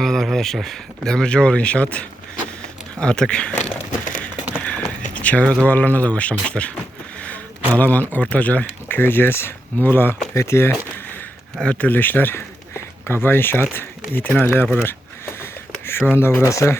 Evet arkadaşlar Demircioğlu İnşaat artık çevre duvarlarına da başlamışlar. Dalaman, Ortaca, Köyceğiz, Muğla, Fethiye her türlü işler kafa inşaat itinayla yapılır. Şu anda burası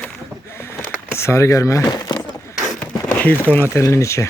Sarıgerme Hilton Oteli'nin içi.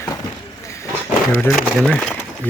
Gördüğünüz gibi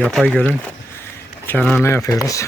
yapay gölün kenarına yapıyoruz.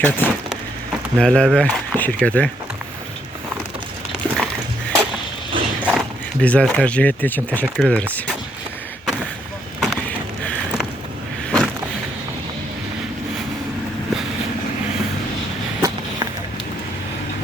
Şirket NLB şirketi. Bizler tercih ettiği için teşekkür ederiz.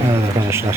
Evet arkadaşlar.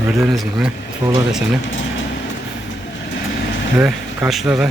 Gördüğünüz gibi tuğla deseni. Ve karşıda da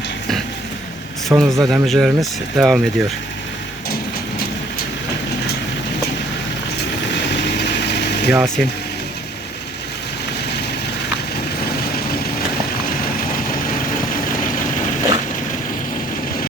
son hızla demircilerimiz devam ediyor. Yasin